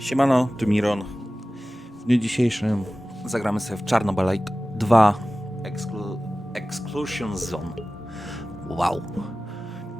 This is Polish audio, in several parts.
Siemano, tu Miron. W dniu dzisiejszym zagramy sobie w Czarnobylite 2 Exclu Exclusion Zone. Wow.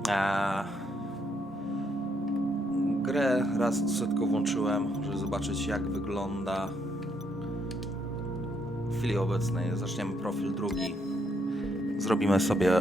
Eee, grę raz tylko włączyłem, żeby zobaczyć jak wygląda w chwili obecnej. Zaczniemy profil drugi. Zrobimy sobie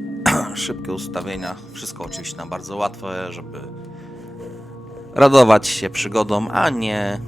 szybkie ustawienia. Wszystko oczywiście na bardzo łatwe, żeby radować się przygodą, a nie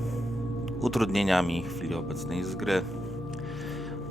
utrudnieniami chwili obecnej z gry.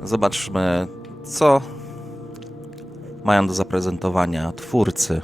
Zobaczmy, co mają do zaprezentowania twórcy.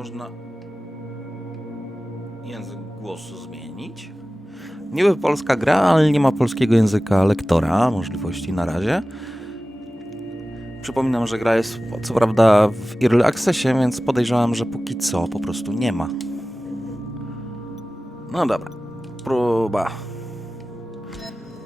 Można język głosu zmienić? Niby polska gra, ale nie ma polskiego języka lektora, możliwości na razie. Przypominam, że gra jest co prawda w Early Accessie, więc podejrzewam, że póki co po prostu nie ma. No dobra, próba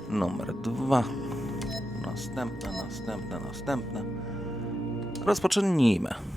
numer dwa. Następne, następne, następne. Rozpocznijmy.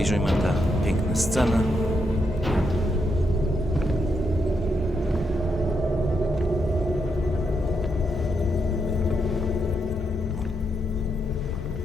Obejrzyjmy te piękne sceny.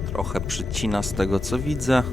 Trochę przycina z tego co widzę.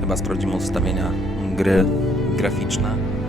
Chyba sprawdzimy ustawienia gry graficzne.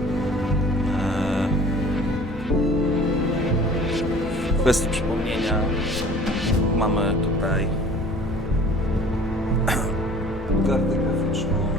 Kwestii przypomnienia mamy tutaj kartę graficzną.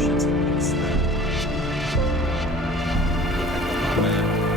7800 XT. Tutaj to mamy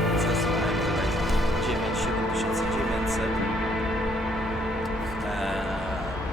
procesor AMD Ryzen 9 7900. Eee,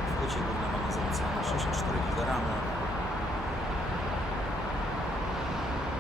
w płycie głównej mamy zamocowane 64 GB.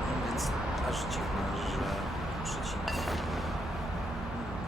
No więc aż dziwne, że przycina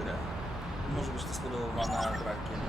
grę. Może być to spowodowane brakiem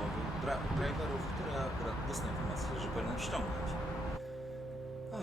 nowych driverów, które akurat dostałem informację, że powinienem ściągnąć.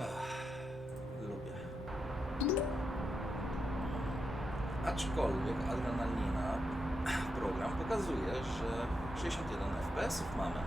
Ach, lubię. Aczkolwiek adrenalina program pokazuje, że 61 FPS mamy.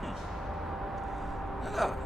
Hm. No dobra,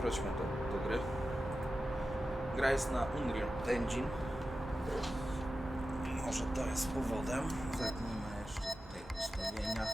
wróćmy do, do gry. Gra jest na Unreal Engine. Może to jest powodem. Zerknijmy jeszcze tutaj ustawienia.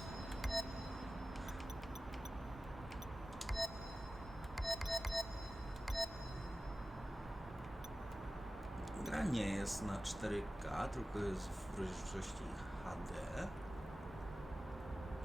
Jest na 4K, tylko jest w rozdzielczości HD.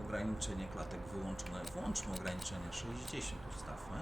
Ograniczenie klatek wyłączone. Włączmy ograniczenie 60, ustawmy.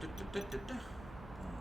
Ty, ty, ty, ty, ty.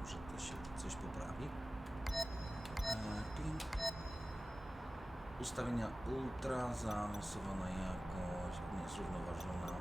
Może to się coś poprawi. E. Ustawienia ultra, zaawansowana jakość, niezrównoważona.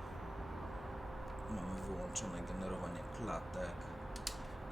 Mamy wyłączone generowanie klatek.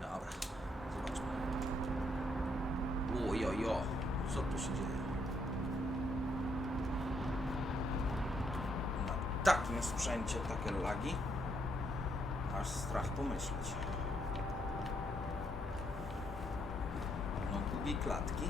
Dobra, zobaczmy. Ojojo, co tu się dzieje? Na takim sprzęcie takie lagi. Aż strach pomyśleć. No gubi klatki.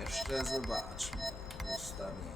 Jeszcze zobaczmy ustawienia.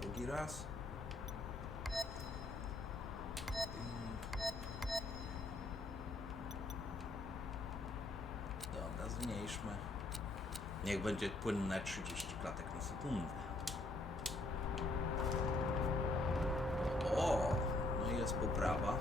Drugi raz. Dobra, zmniejszmy. Niech będzie płynne 30 klatek na sekundę. O, no jest poprawa.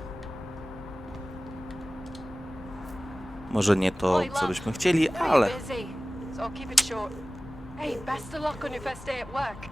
Może nie to, co byśmy chcieli, ale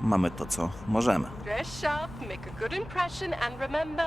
mamy to, co możemy. Dress sharp, make a good impression, and remember,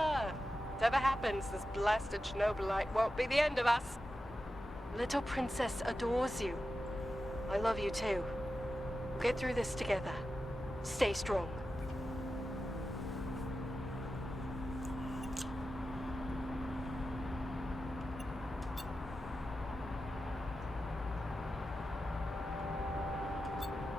whatever happens, this blasted Chernobylite won't be the end of us. Little princess adores you. I love you too. We'll get through this together. Stay strong.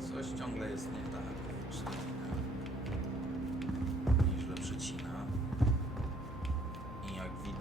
Coś ciągle jest nie tak.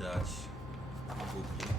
I jak widać,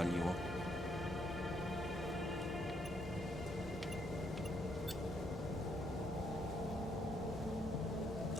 rozwaliło.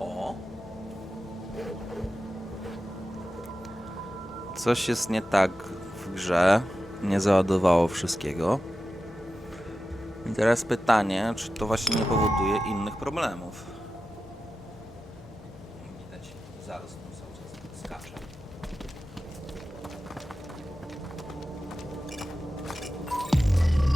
O! Coś jest nie tak w grze. Nie załadowało wszystkiego. I teraz pytanie, czy to właśnie nie powoduje innych problemów.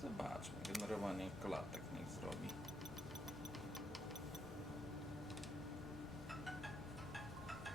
Zobaczmy, generowanie klatek niech zrobi.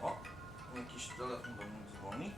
O, jakiś telefon do mnie dzwoni.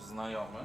Znajomy,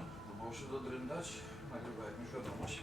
się dodryndać, nagrywa jakąś wiadomość.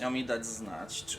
Miał mi dać znać, czy,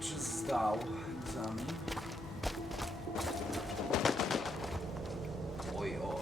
czy zdał egzamin. Oj, o.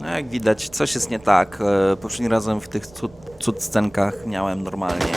No jak widać, coś jest nie tak. E, Poprzednim razem w tych cud, cud scenkach miałem normalnie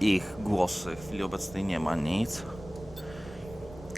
ich głosy. W chwili obecnej nie ma nic.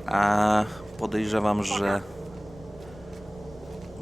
A podejrzewam, że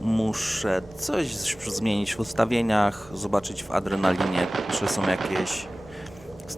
muszę coś zmienić w ustawieniach, zobaczyć w adrenalinie, czy są jakieś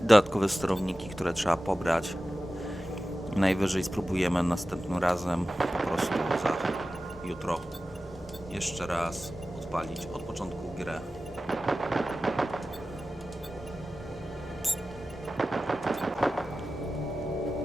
dodatkowe sterowniki, które trzeba pobrać. Najwyżej spróbujemy następnym razem po prostu za jutro jeszcze raz odpalić od początku grę.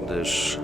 Gdyż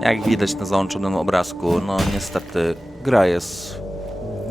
Jak widać na załączonym obrazku, no niestety gra jest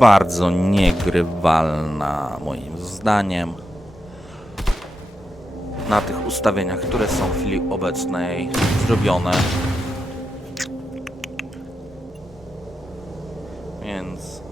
bardzo niegrywalna moim zdaniem. Na tych ustawieniach, które są w chwili obecnej zrobione. Więc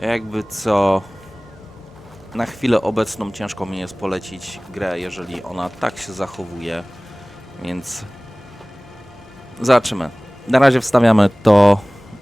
jakby co na chwilę obecną ciężko mi jest polecić grę, jeżeli ona tak się zachowuje, więc zobaczymy. Na razie wstawiamy to,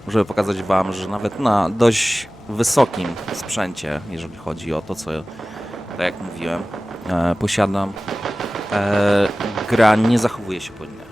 żeby pokazać Wam, że nawet na dość wysokim sprzęcie, jeżeli chodzi o to, co, tak jak mówiłem, e, posiadam, e, gra nie zachowuje się płynnie.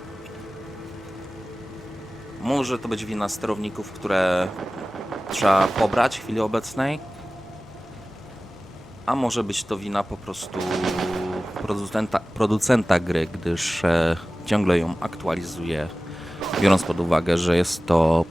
Może to być wina sterowników, które trzeba pobrać w chwili obecnej, a może być to wina po prostu producenta, producenta gry, gdyż e, ciągle ją aktualizuje, biorąc pod uwagę, że jest to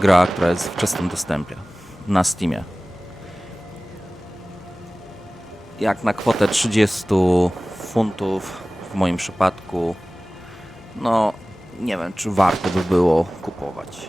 gra, która jest w wczesnym dostępie na Steamie. Jak na kwotę 30 funtów w moim przypadku, no nie wiem, czy warto by było kupować.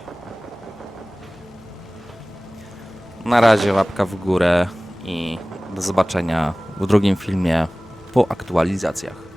Na razie łapka w górę i do zobaczenia w drugim filmie po aktualizacjach.